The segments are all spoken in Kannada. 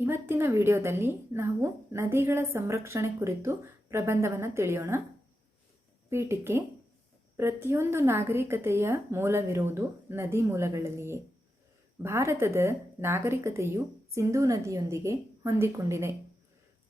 ಇವತ್ತಿನ ವಿಡಿಯೋದಲ್ಲಿ ನಾವು ನದಿಗಳ ಸಂರಕ್ಷಣೆ ಕುರಿತು ಪ್ರಬಂಧವನ್ನು ತಿಳಿಯೋಣ. ಪೀಠಿಕೆ ಪ್ರತಿಯೊಂದು ನಾಗರಿಕತೆಯ ಮೂಲವಿರುವುದು ನದಿ ಮೂಲಗಳಲ್ಲಿಯೇ. ಭಾರತದ ನಾಗರಿಕತೆಯು ಸಿಂಧೂ ನದಿಯೊಂದಿಗೆ ಹೊಂದಿಕೊಂಡಿದೆ.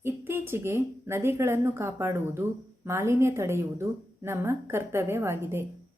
ಇತ್ತೀಚೆಗೆ ನದಿಗಳನ್ನು ಕಾಪಾಡುವುದು, ಮಾಲಿನ್ಯ ತಡೆಯುವುದು ನಮ್ಮ ಕರ್ತವ್ಯವಾಗಿದೆ.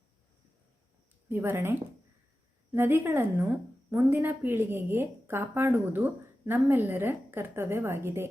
ವಿವರಣೆ. ನದಿಗಳನ್ನು ಮುಂದಿನ ಪೀಳಿಗೆಗೆ ಕಾಪಾಡುವುದು ನಮ್ಮೆಲ್ಲರ ಕರ್ತವ್ಯವಾಗಿದೆ.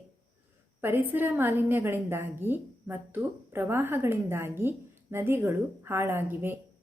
ಪರಿಸರ ಮಾಲಿನ್ಯಗಳಿಂದಾಗಿ ಮತ್ತು ಪ್ರವಾಹಗಳಿಂದಾಗಿ ನದಿಗಳು ಹಾಳಾಗಿವೆ.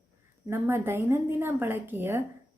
ನಮ್ಮ ದೈನಂದಿನ ಬಳಕೆಯ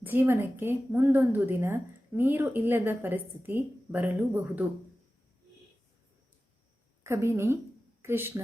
ಜೀವನಕ್ಕೆ ಮುಂದೊಂದು ದಿನ ನೀರು ಇಲ್ಲದ ಪರಿಸ್ಥಿತಿ ಬರಲೂಬಹುದು. ಕಬಿನಿ, ಕೃಷ್ಣ,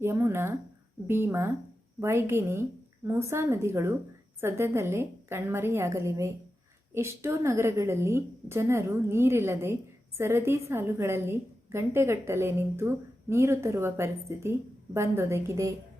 ಯಮುನಾ, ಭೀಮಾ, ವೈಗಿನಿ, ಮೂಸಾ ನದಿಗಳು ಸದ್ಯದಲ್ಲೇ ಕಣ್ಮರೆಯಾಗಲಿವೆ. ಎಷ್ಟೋ ನಗರಗಳಲ್ಲಿ ಜನರು ನೀರಿಲ್ಲದೆ ಸರದಿ ಸಾಲುಗಳಲ್ಲಿ ಗಂಟೆಗಟ್ಟಲೆ ನಿಂತು ನೀರು ತರುವ ಪರಿಸ್ಥಿತಿ ಬಂದೊದಗಿದೆ.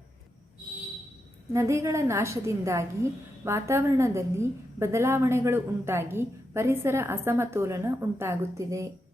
ನದಿಗಳ ನಾಶದಿಂದಾಗಿ ವಾತಾವರಣದಲ್ಲಿ ಬದಲಾವಣೆಗಳು ಉಂಟಾಗಿ ಪರಿಸರ ಅಸಮತೋಲನ ಉಂಟಾಗುತ್ತಿದೆ.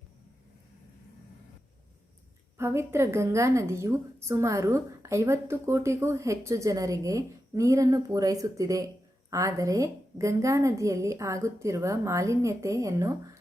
ಪವಿತ್ರ ಗಂಗಾ ನದಿಯು ಸುಮಾರು ಐವತ್ತು ಕೋಟಿಗೂ ಹೆಚ್ಚು ಜನರಿಗೆ ನೀರನ್ನು ಪೂರೈಸುತ್ತಿದೆ. ಆದರೆ ಗಂಗಾ ನದಿಯಲ್ಲಿ ಆಗುತ್ತಿರುವ ಮಾಲಿನ್ಯತೆಯನ್ನು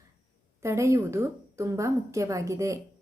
ತಡೆಯುವುದು ತುಂಬ ಮುಖ್ಯವಾಗಿದೆ.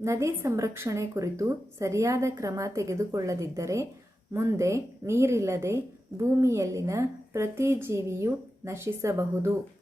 ನದಿ ಸಂರಕ್ಷಣೆ ಕುರಿತು ಸರಿಯಾದ ಕ್ರಮ ತೆಗೆದುಕೊಳ್ಳದಿದ್ದರೆ ಮುಂದೆ ನೀರಿಲ್ಲದೆ ಭೂಮಿಯಲ್ಲಿನ ಪ್ರತಿ ಜೀವಿಯು ನಶಿಸಬಹುದು.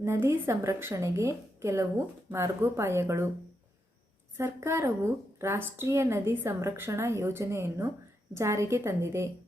ನದಿ ಸಂರಕ್ಷಣೆಗೆ ಕೆಲವು ಮಾರ್ಗೋಪಾಯಗಳು. ಸರ್ಕಾರವು ರಾಷ್ಟ್ರೀಯ ನದಿ ಸಂರಕ್ಷಣಾ ಯೋಜನೆಯನ್ನು ಜಾರಿಗೆ ತಂದಿದೆ.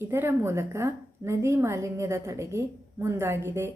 ಇದರ ಮೂಲಕ ನದಿ ಮಾಲಿನ್ಯದ ತಡೆಗೆ ಮುಂದಾಗಿದೆ.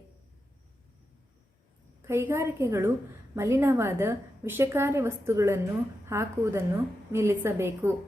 ಕೈಗಾರಿಕೆಗಳು ಮಲಿನವಾದ ವಿಷಕಾರಿ ವಸ್ತುಗಳನ್ನು ಹಾಕುವುದನ್ನು ನಿಲ್ಲಿಸಬೇಕು.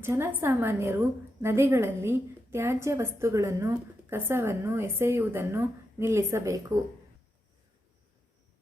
ಜನಸಾಮಾನ್ಯರು ನದಿಗಳಲ್ಲಿ ತ್ಯಾಜ್ಯ ವಸ್ತುಗಳನ್ನು, ಕಸವನ್ನು ಎಸೆಯುವುದನ್ನು ನಿಲ್ಲಿಸಬೇಕು.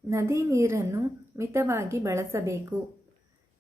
ನದಿ ನೀರನ್ನು ಮಿತವಾಗಿ ಬಳಸಬೇಕು.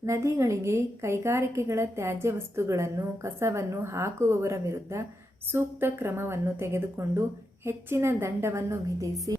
ನದಿಗಳಿಗೆ ಕೈಗಾರಿಕೆಗಳ ತ್ಯಾಜ್ಯ ವಸ್ತುಗಳನ್ನು, ಕಸವನ್ನು ಹಾಕುವವರ ವಿರುದ್ಧ ಸೂಕ್ತ ಕ್ರಮವನ್ನು ತೆಗೆದುಕೊಂಡು ಹೆಚ್ಚಿನ ದಂಡವನ್ನು ವಿಧಿಸಿ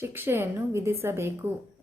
ಶಿಕ್ಷೆಯನ್ನು ವಿಧಿಸಬೇಕು.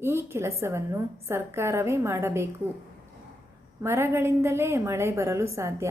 ಈ ಕೆಲಸವನ್ನು ಸರ್ಕಾರವೇ ಮಾಡಬೇಕು. ಮರಗಳಿಂದಲೇ ಮಳೆ ಬರಲು ಸಾಧ್ಯ.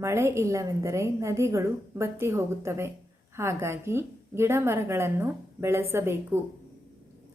ಮಳೆ ಇಲ್ಲವೆಂದರೆ ನದಿಗಳು ಬತ್ತಿ ಹೋಗುತ್ತವೆ. ಹಾಗಾಗಿ ಗಿಡ ಮರಗಳನ್ನು ಬೆಳೆಸಬೇಕು.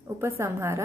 ಉಪಸಂಹಾರ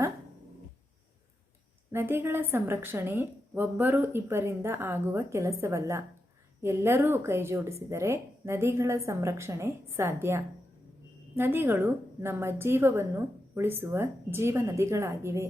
ನದಿಗಳ ಸಂರಕ್ಷಣೆ ಒಬ್ಬರು ಇಬ್ಬರಿಂದ ಆಗುವ ಕೆಲಸವಲ್ಲ. ಎಲ್ಲರೂ ಕೈಜೋಡಿಸಿದರೆ ನದಿಗಳ ಸಂರಕ್ಷಣೆ ಸಾಧ್ಯ. ನದಿಗಳು ನಮ್ಮ ಜೀವವನ್ನು ಉಳಿಸುವ ಜೀವ ನದಿಗಳಾಗಿವೆ.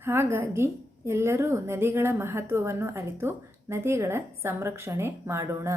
ಹಾಗಾಗಿ ಎಲ್ಲರೂ ನದಿಗಳ ಮಹತ್ವವನ್ನು ಅರಿತು ನದಿಗಳ ಸಂರಕ್ಷಣೆ ಮಾಡೋಣ.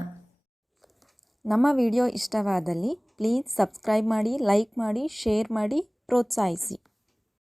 ನಮ್ಮ ವಿಡಿಯೋ ಇಷ್ಟವಾದಲ್ಲಿ ಪ್ಲೀಸ್ ಸಬ್ಸ್ಕ್ರೈಬ್ ಮಾಡಿ, ಲೈಕ್ ಮಾಡಿ, ಶೇರ್ ಮಾಡಿ, ಪ್ರೋತ್ಸಾಹಿಸಿ.